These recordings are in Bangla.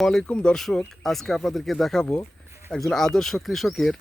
আলাইকুম দর্শক আজকে আপনাদেরকে দেখাবো একজন আদর্শ কৃষকের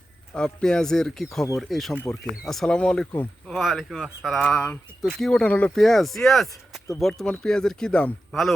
পেঁয়াজের কি খবর এই সম্পর্কে। আসসালামু আলাইকুম ওয়ালাইকুম আসসালাম। তো কি ওঠান হলো পেঁয়াজ? সিয়াস তো বর্তমান পেঁয়াজের কি দাম? ভালো।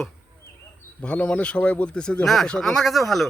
ভালো মানে সবাই বলতেছে যে আমার কাছে ভালো।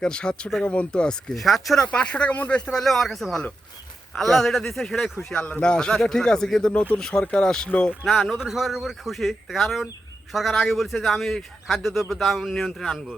কারণ সাতশো টাকা মন তো আজকে। সাতশো না পাঁচশো টাকা মন বেচতে পারলেও আমার কাছে ভালো। আল্লাহ যেটা দিচ্ছে সেটাই খুশি আল্লাহ না সেটা ঠিক আছে কিন্তু নতুন সরকার আসলো। না নতুন সরকারের উপর খুশি। কারণ সরকার আগে বলছে যে আমি খাদ্যদ্রব্যের দাম নিয়ন্ত্রণে আনব।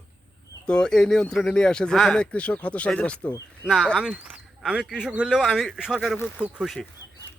তো এই নিয়ন্ত্রণে নিয়ে আসে যেখানে হ্যাঁ। কৃষক হতাশাগ্রস্ত। না আমি আমি কৃষক হলেও আমি সরকারের উপর খুব খুশি।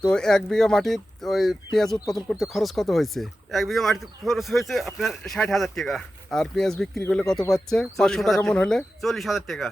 তো এক বিঘা মাটি ওই পেঁয়াজ উৎপাদন করতে খরচ কত হয়েছে? এক বিঘা মাটি খরচ হয়েছে আপনার ষাট হাজার টাকা। আর পেঁয়াজ বিক্রি করলে কত পাচ্ছে? পাঁচশো টাকা মন হলে? চল্লিশ হাজার টাকা।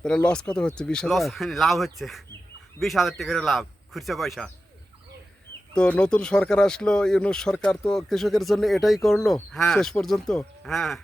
তাহলে লস কত হচ্ছে? বিশ হাজার? লাভ হচ্ছে। বিশ হাজার টাকার লাভ খুচরা পয়সা। তো নতুন সরকার আসলো ইউনুস সরকার তো কৃষকের জন্য এটাই করল হ্যাঁ। শেষ পর্যন্ত? হ্যাঁ।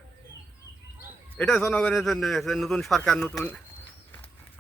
এটা জনগণের জন্য নতুন সরকার নতুন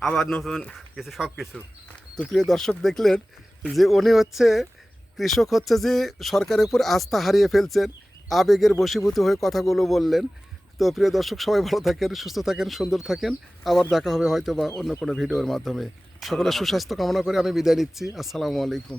আবার নতুন কিছু সব কিছু তো প্রিয় দর্শক দেখলেন যে উনি হচ্ছে কৃষক হচ্ছে যে সরকারের উপর আস্থা হারিয়ে ফেলছেন আবেগের বশীভূত হয়ে কথাগুলো বললেন। তো প্রিয় দর্শক সবাই ভালো থাকেন সুস্থ থাকেন সুন্দর থাকেন। আবার দেখা হবে হয়তো বা অন্য কোনো ভিডিওর মাধ্যমে। সকলের সুস্বাস্থ্য কামনা করে আমি বিদায় নিচ্ছি। আসসালামু আলাইকুম।